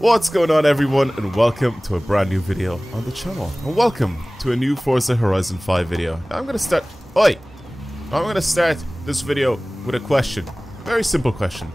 What's going on everyone and welcome to a brand new video on the channel. And welcome to a new Forza Horizon 5 video. I'm gonna start... Oi! I'm gonna start this video with a question. Very simple question.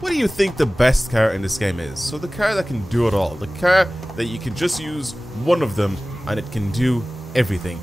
What do you think the best car in this game is? So the car that can do it all. The car that you can just use one of them and it can do everything.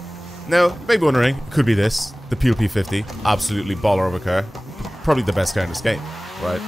Now, you may be wondering, it could be this, the Peel P50. Absolutely baller of a car. Probably the best car in this game, right?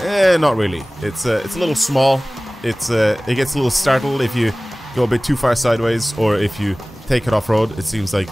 Eh, not really. It's uh, it's a little small. It's uh, it gets a little startled if you go a bit too far sideways, or if you take it off road. It seems like,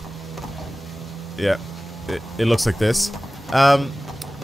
yeah, it, it looks like this. Um,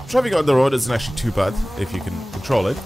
driving on the road isn't actually too bad if you can control it,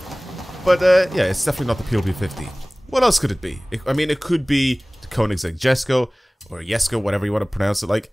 but uh, yeah, it's definitely not the Peel P50. What else could it be? It, I mean, it could be the Koenigsegg Jesko or Jesko, whatever you want to pronounce it like.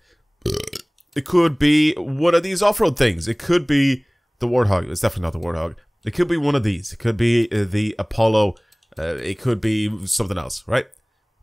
It could be one of these off-road things. It could be the Warthog. It's definitely not the Warthog. It could be one of these. It could be uh, the Apollo. Uh, it could be something else, right?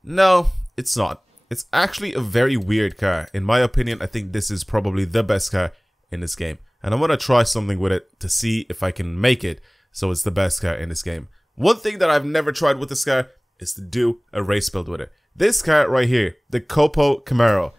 No, it's not. It's actually a very weird car. In my opinion, I think this is probably the best car in this game. And I'm going to try something with it to see if I can make it so it's the best car in this game. One thing that I've never tried with this car is to do a race build with it. This car right here, the Copo Camaro,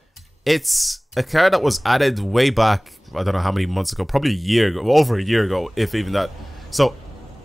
it's a car that was added way back, I don't know how many months ago, probably a year ago, over a year ago, if even that. So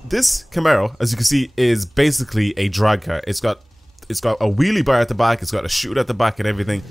this Camaro, as you can see, is basically a drag car. It's got it's got a wheelie bar at the back, it's got a chute at the back and everything.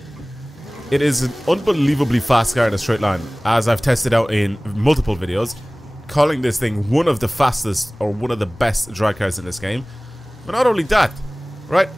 It is an unbelievably fast car in a straight line, as I've tested out in multiple videos, calling this thing one of the fastest or one of the best drag cars in this game. But not only that, right?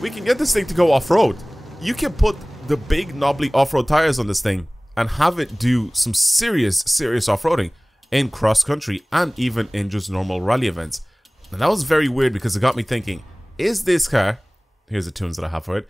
We can get this thing to go off-road. You can put the big knobbly off-road tires on this thing and have it do some serious, serious off-roading in cross country and even in just normal rally events. And that was very weird because it got me thinking, is this car, here's the tunes that I have for it,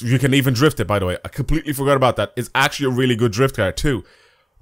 you can even drift it by the way, I completely forgot about that, it's actually a really good drift car too.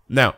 Now,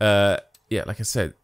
uh, yeah, like I said,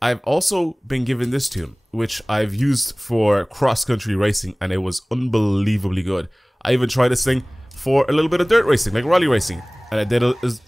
I've also been given this tune, which I've used for cross-country racing, and it was unbelievably good. I even tried this thing for a little bit of dirt racing, like rally racing, and it did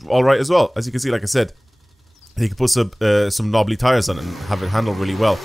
alright as well. As you can see, like I said, you can put some, uh, some knobbly tires on it and have it handle really well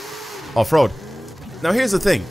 off-road. Now here's the thing.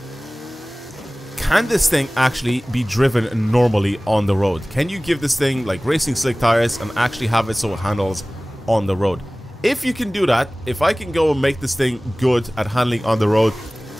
Can this thing actually be driven normally on the road? Can you give this thing like racing slick tires and actually have it so it handles on the road? If you can do that, if I can go and make this thing good at handling on the road,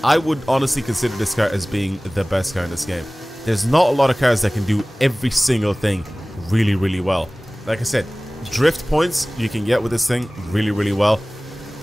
I would honestly consider this car as being the best car in this game. There's not a lot of cars that can do every single thing really, really well. Like I said, drift points you can get with this thing really, really well.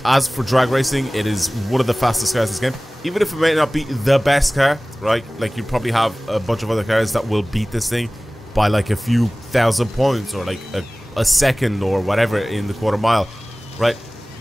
As for drag racing, it is one of the fastest cars in this game. Even if it may not be the best car, right? Like you probably have a bunch of other cars that will beat this thing by like a few thousand points or like a, a second or whatever in the quarter mile, right?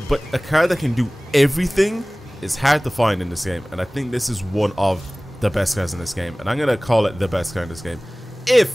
But a car that can do everything is hard to find in this game. And I think this is one of the best cars in this game. And I'm going to call it the best car in this game. If,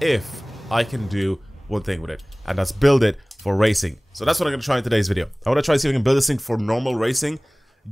if I can do one thing with it and that's build it for racing. So that's what I'm going to try in today's video. I want to try to see if I can build this thing for normal racing,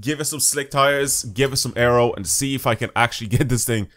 give it some slick tires, give it some aero, and see if I can actually get this thing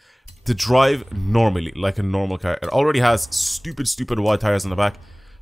to drive normally, like a normal car. It already has stupid, stupid wide tires on the back.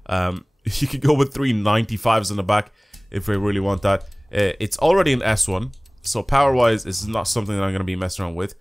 Um, you could go with three 95s on the back if we really want that. Uh, it's already an S1, so power-wise, it's not something that I'm going to be messing around with.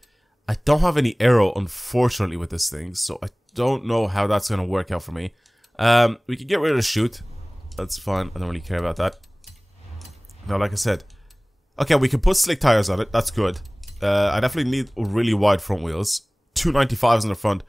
I don't have any aero, unfortunately, with this thing, so I don't know how that's going to work out for me. Um, we can get rid of the chute. That's fine. I don't really care about that. Now, like I said, okay, we can put slick tires on it. That's good. Uh, I definitely need really wide front wheels. 295s in the front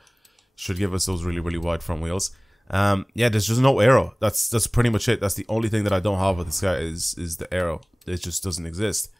should give us those really, really wide front wheels. Um, yeah, there's just no aero. That's that's pretty much it. That's the only thing that I don't have with this guy is is the aero. It just doesn't exist.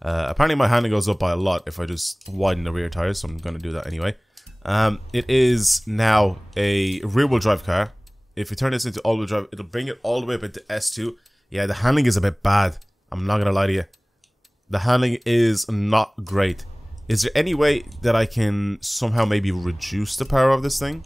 Uh, apparently my handling goes up by a lot if I just widen the rear tires, so I'm going to do that anyway. Um, it is now a rear-wheel drive car. If you turn this into all-wheel drive, it'll bring it all the way up into S2. Yeah, the handling is a bit bad. I'm not to lie to you. The handling is not great. Is there any way that I can somehow maybe reduce the power of this thing?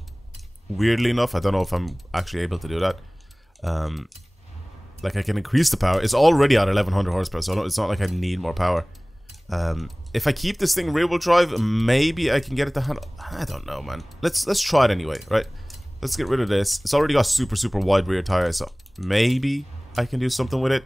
Weirdly enough, I don't know if I'm actually able to do that. Um, like I can increase the power. It's already at 1100 horsepower, so it's not like I need more power. Um, if I keep this thing rear wheel drive, maybe I can get it to handle. I don't know, man. Let's let's try it anyway, right? Let's get rid of this. It's already got super super wide rear tires, so maybe I can do something with it.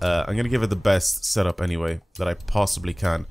Uh, I'm gonna give it the best setup anyway that I possibly can.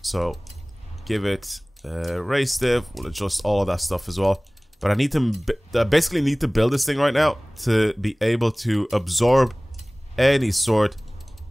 So give it uh, race diff. We'll adjust all of that stuff as well. But I need to I basically need to build this thing right now to be able to absorb any sort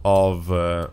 of uh,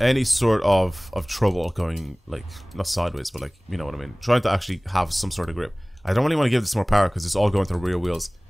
any sort of of trouble going like not sideways, but like you know what I mean. Trying to actually have some sort of grip. I don't really want to give this more power because it's all going to rear wheels.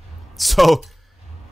So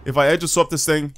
if I edge swap this thing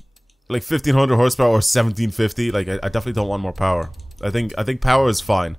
like 1500 horsepower or 1750, like I, I definitely don't want more power. I think I think power is fine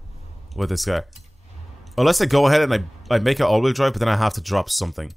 with this guy. Unless I go ahead and I, I make it all-wheel drive, but then I have to drop something.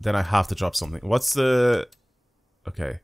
Then I have to drop something. What's the... Okay.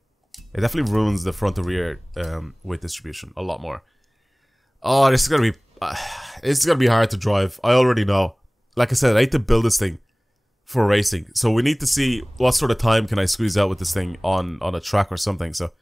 It definitely ruins the front to rear um, weight distribution a lot more. Oh, this is gonna be... Uh, is gonna be hard to drive. I already know. Like I said, I need to build this thing for racing. So we need to see what sort of time can I squeeze out with this thing on, on a track or something. So,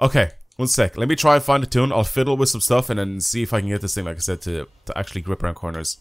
okay, one sec. Let me try and find a tune. I'll fiddle with some stuff and then see if I can get this thing, like I said, to, to actually grip around corners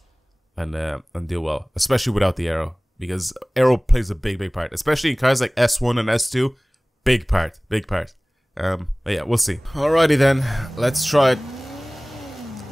and uh, and do well. Especially without the aero Because aero plays a big, big part. Especially in cars like S1 and S2. Big part. Big part. Um, yeah, we'll see. Alrighty then. Let's try it.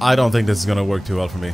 I don't think this is gonna work too well for me.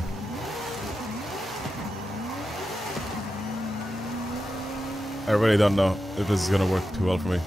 I really don't know if this is gonna work too well for me.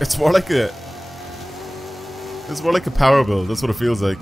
It's more like a... It's more like a power build, that's what it feels like.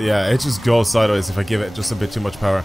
Yeah, it just goes sideways if I give it just a bit too much power.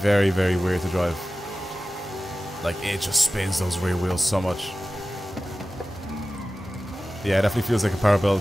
Very, very weird to drive. Like, it just spins those rear wheels so much. Yeah, it definitely feels like a power build.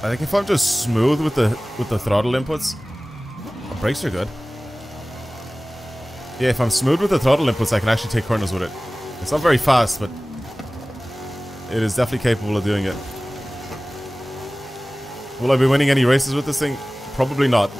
I think if I'm just smooth with the with the throttle inputs, brakes are good. Yeah, if I'm smooth with the throttle inputs, I can actually take corners with it. It's not very fast, but it is definitely capable of doing it. Will I be winning any races with this thing? Probably not.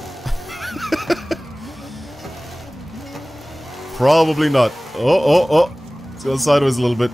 Probably not. Oh, oh, oh. It's going sideways a little bit.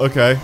Okay.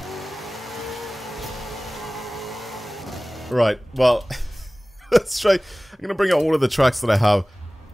Right, well, let's try. I'm gonna bring out all of the tracks that I have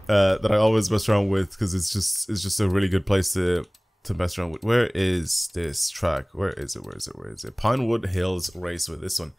uh, that I always mess around with because it's just it's just a really good place to to mess around with. Where is this track? Where is it? Where is it? Where is it? Pinewood Hills Race with this one.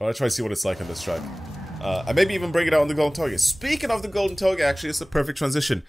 I want to try to see what it's like on this track. Uh, I maybe even bring it out on the Golden Tollgate. Speaking of the Golden Tollgate, actually, it's a perfect transition.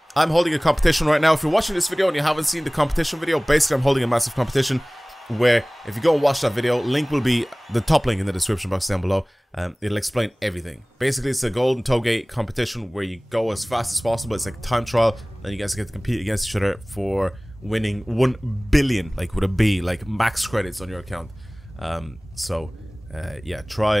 I'm holding a competition right now. If you're watching this video and you haven't seen the competition video, basically I'm holding a massive competition where if you go and watch that video, link will be the top link in the description box down below. Um, it'll explain everything. Basically, it's a golden tollgate competition where you go as fast as possible. It's like time trial, and you guys get to compete against each other for winning one billion, like with a B, like max credits on your account. Um, so, uh, yeah, try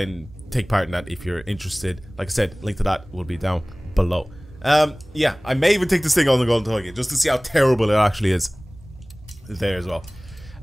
and take part in that if you're interested. Like I said, link to that will be down below. Um, yeah, I may even take this thing on the golden tollgate just to see how terrible it actually is. There as well.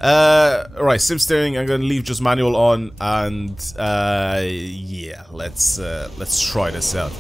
Uh, right, sim steering. I'm gonna leave just manual on, and uh, yeah, let's uh, let's try this out.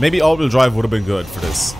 Maybe all-wheel drive would have been good for this.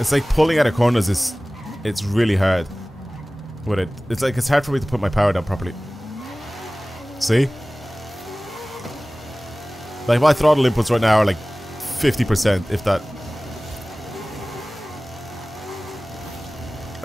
It's like pulling out of corners is, it's really hard with it. It's like it's hard for me to put my power down properly. See? Like my throttle inputs right now are like 50%, if that.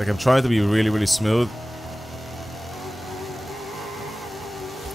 Like I'm trying to be really, really smooth.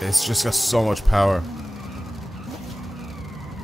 It's just got so much power.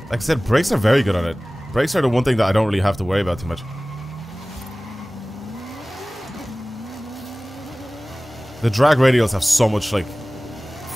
Like I said, brakes are very good on it. Brakes are the one thing that I don't really have to worry about too much. The drag radials have so much like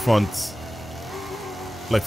front, like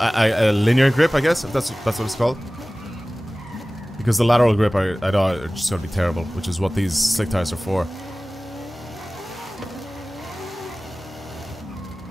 a, a, linear grip, I guess. If that's that's what it's called. Because the lateral grip I, I know are just gonna be terrible, which is what these slick tires are for.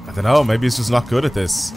I don't know, maybe it's just not good at this.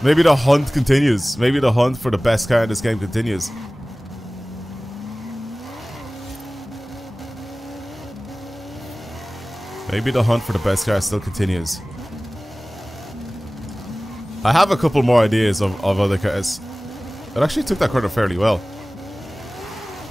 Maybe the hunt continues. Maybe the hunt for the best car in this game continues. Maybe the hunt for the best car still continues. I have a couple more ideas of, of other cars. It actually took that corner fairly well.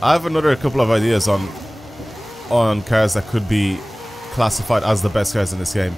I have another couple of ideas on on cars that could be classified as the best cars in this game.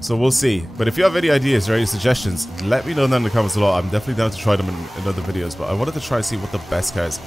So we'll see. But if you have any ideas or any suggestions, let me know down in the comments below. I'm definitely down to try them in, in other videos. But I wanted to try and see what the best cars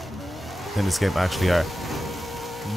in this game actually are.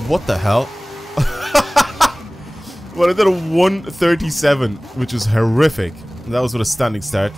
What the hell? well, I did a 137, which is horrific. That was with a standing start.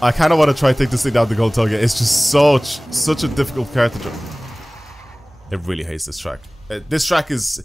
I kind of want to try to take this thing down the gold target. It's just such, such a difficult character. to. It really hates this track. Uh, this track is,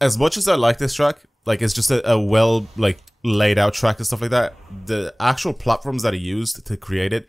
as much as I like this track, like it's just a, a well like laid out track and stuff like that. The actual platforms that are used to create it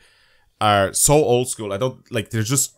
are so old school. I don't like. They're just.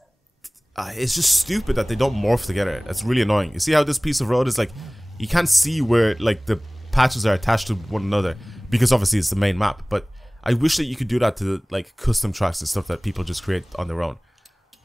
Uh, it's just stupid that they don't morph together. That's really annoying. You see how this piece of road is like, you can't see where like the patches are attached to one another because obviously it's the main map. But I wish that you could do that to like custom tracks and stuff that people just create on their own.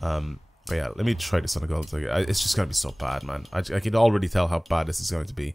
Um, but yeah, let me try this on a gold. It's just gonna be so bad, man. I, I can already tell how bad this is going to be.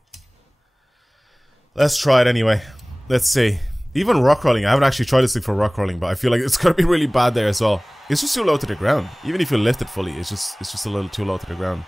Let's try it anyway. Let's see. Even rock crawling, I haven't actually tried this thing for rock crawling, but I feel like it's gonna be really bad there as well. It's just too low to the ground. Even if you lift it fully, it's just it's just a little too low to the ground.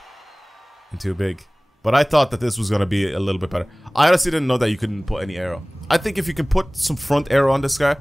And too big. But I thought that this was gonna be a little bit better. I honestly didn't know that you couldn't put any aero. I think if you can put some front aero on this guy,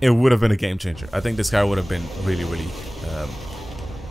it would have been a game changer. I think this guy would have been really, really, um,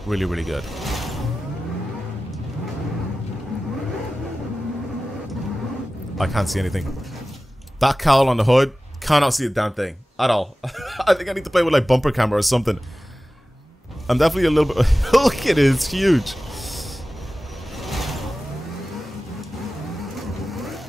really, really good. I can't see anything. That cowl on the hood, cannot see a damn thing. At all. I think I need to play with like bumper camera or something. I'm definitely a little bit... Look at it, it's huge.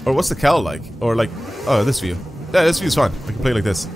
Or what's the cow like? Or like... Oh, this view. Yeah, this view is fine. I can play like this.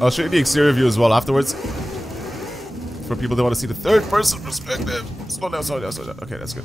I'll show you the exterior view as well afterwards. For people that want to see the third person perspective. Slow down, slow down, slow down. Okay, that's good.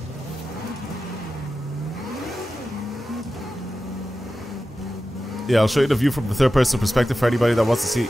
Yeah, I'll show you the view from the third person perspective for anybody that wants to see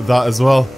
that as well.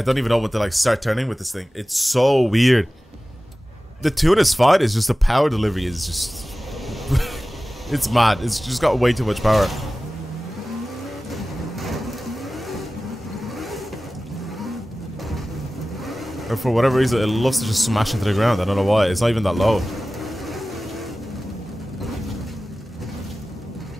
I, don't even know what to like start turning with this thing. It's so weird. The tune is fine, it's just the power delivery is just... it's mad. It's just got way too much power. Or for whatever reason, it loves to just smash into the ground. I don't know why. It's not even that low.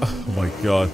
Oh my god.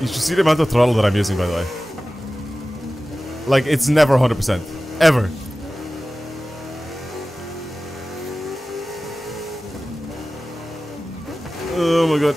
You should see the amount of throttle that I'm using, by the way. Like, it's never 100%. Ever. Oh my god.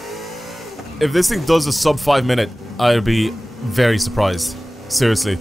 If this thing does a sub 5 minute, I'll be very surprised. Seriously.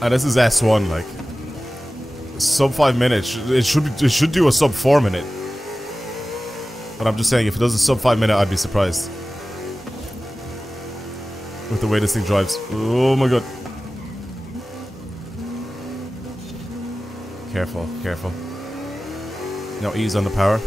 And this is S1, like sub 5 minutes. It should be, it should do a sub 4 minute. But I'm just saying, if it does a sub 5 minute, I'd be surprised. With the way this thing drives. Oh my god. Careful, careful. No ease on the power.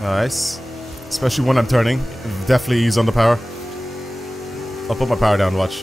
Nice. Especially when I'm turning. Definitely ease on the power. I'll put my power down, watch.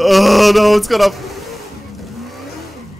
Oh no, it's gonna.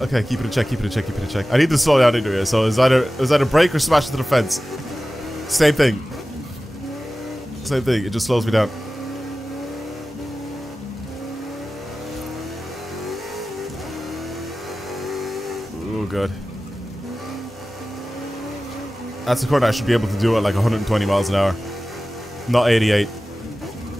Okay, keep it in check, keep it in check, keep it in check. I need to slow down into here, so it's either it's either brake or smash into the fence. Same thing. Same thing, it just slows me down. Oh god. That's the corner I should be able to do at like 120 miles an hour. Not 88.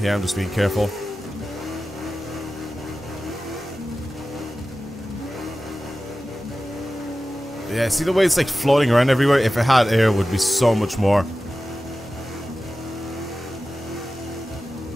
Yeah, I'm just being careful. Yeah, see the way it's like floating around everywhere? If it had air, it would be so much more.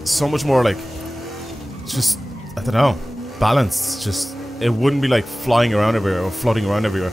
So much more like, just, I don't know, balanced. Just it wouldn't be like flying around everywhere or floating around everywhere.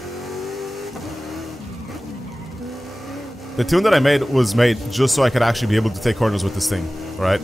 The tune that I made was made just so I could actually be able to take corners with this thing, right?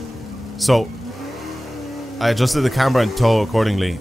So I adjusted the camber and toe accordingly.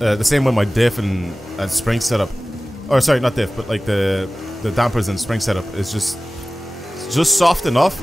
Uh, the same with my diff and, and spring setup. Or sorry, not diff, but like the the dampers and spring setup is just just soft enough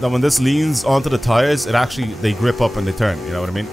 that when this leans onto the tires, it actually they grip up and they turn. You know what I mean?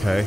Okay.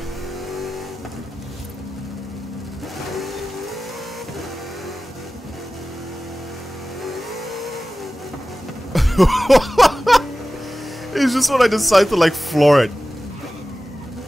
it's just when I decide to like floor it.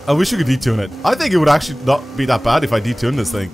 I wish you could detune it. I think it would actually not be that bad if I detune this thing.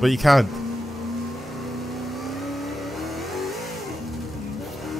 But you can't.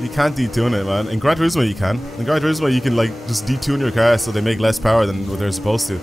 You can't detune it, man. In Gran Turismo you can. In Gran Turismo you can like just detune your car so they make less power than what they're supposed to.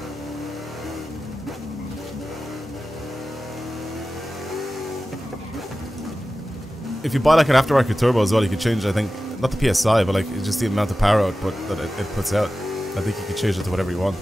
If you buy like an aftermarket turbo as well, you can change, I think, not the PSI, but like just the amount of power output that it, it puts out. I think you can change it to whatever you want.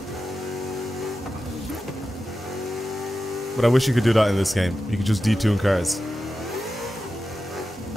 But I wish you could do that in this game. You could just detune cars.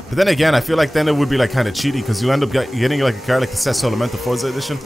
But then again, I feel like then it would be like kind of cheaty because you end up getting like a car like the Sesto Elemento Forza Edition,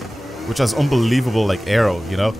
which has unbelievable like aero, you know,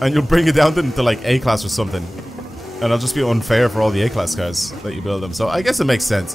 and you'll bring it down to, like A class or something, and it'll just be unfair for all the A class cars that you build them. So I guess it makes sense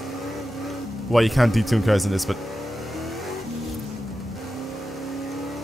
why you can't detune cars in this, but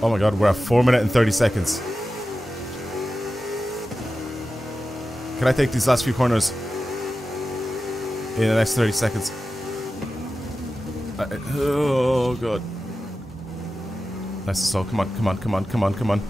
Oh my god, we're at 4 minutes and 30 seconds. Can I take these last few corners in the next 30 seconds? I, oh god. Nice so come on, come on, come on, come on, come on.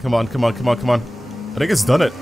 Come on, come on, come on, come on. I think it's done it.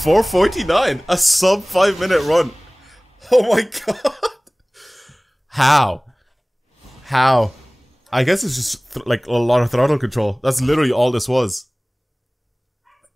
449, a sub 5 minute run. Oh my god. How? How? I guess it's just like a lot of throttle control. That's literally all this was.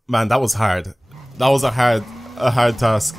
Man, that was hard. That was a hard, a hard task.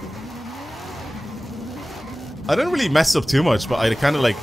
I didn't really mess up too much, but I kind of like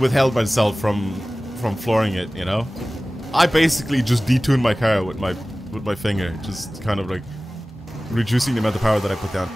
withheld myself from from flooring it. You know, I basically just detuned my car with my with my finger, just kind of like reducing the amount of power that I put down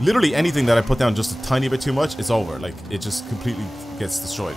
literally anything that I put down just a tiny bit too much, it's over. Like, it just completely gets destroyed.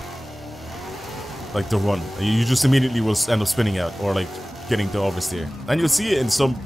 Like the run. You just immediately will end up spinning out or like getting to oversteer. And you'll see it in some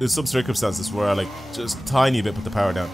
in some circumstances where I like just tiny bit put the power down.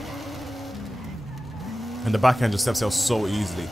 And the backhand just steps out so easily.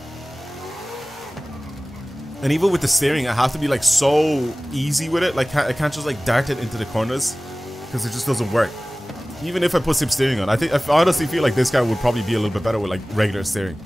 And even with the steering, I have to be like so easy with it. Like I can't just like dart it into the corners because it just doesn't work. Even if I put sim steering on, I think I honestly feel like this guy would probably be a little bit better with like regular steering,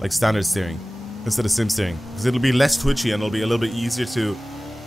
like standard steering, instead of sim steering, because it'll be less twitchy and it'll be a little bit easier to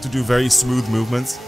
to do very smooth movements.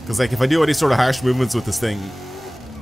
Because like if I do any sort of harsh movements with this thing,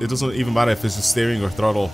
it doesn't even matter if it's just steering or throttle.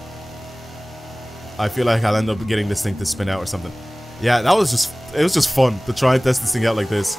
I feel like I'll end up getting this thing to spin out or something. Yeah, that was just it was just fun to try and test this thing out like this.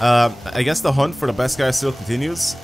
Um, I guess the hunt for the best guy still continues.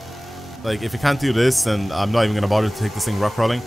Like, if you can't do this, then I'm not even going to bother to take this thing rock crawling.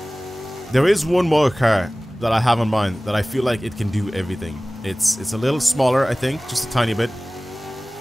There is one more car that I have in mind that I feel like it can do everything. It's it's a little smaller, I think, just a tiny bit.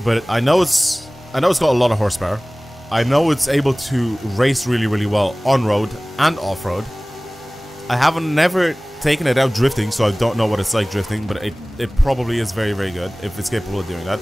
But I know it's I know it's got a lot of horsepower. I know it's able to race really, really well on road and off road. I haven't never taken it out drifting, so I don't know what it's like drifting, but it, it probably is very, very good if it's capable of doing that.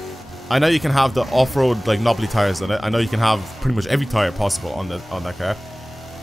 I know you can have the off-road like knobbly tires on it. I know you can have pretty much every tire possible on that on that car.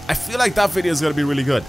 I feel like that video is gonna be really good.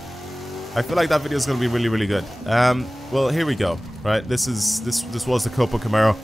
I feel like that video is gonna be really really good. Um, well here we go. Right, this is this this was the Copo Camaro.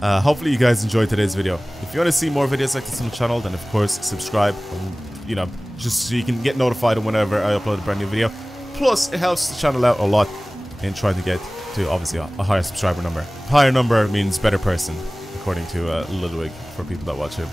Uh, hopefully you guys enjoyed today's video. If you want to see more videos like this on the channel, then of course subscribe. And, you know, just so you can get notified whenever I upload a brand new video. Plus, it helps the channel out a lot in trying to get to obviously a, a higher subscriber number. Higher number means better person according to uh, Ludwig, for people that watch him.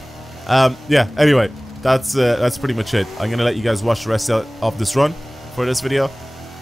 Um, yeah, anyway, that's uh, that's pretty much it. I'm gonna let you guys watch the rest of this run for this video,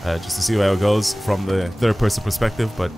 uh, just to see how it goes from the third person perspective, but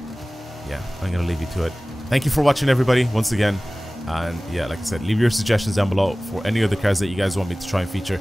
yeah, I'm going to leave you to it. Thank you for watching, everybody, once again. And yeah, like I said, leave your suggestions down below for any other cars that you guys want me to try and feature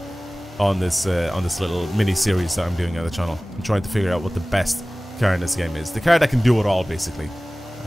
on this uh, on this little mini series that I'm doing on the channel. I'm trying to figure out what the best car in this game is. The car that can do it all, basically.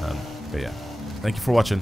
Um, but yeah, thank you for watching,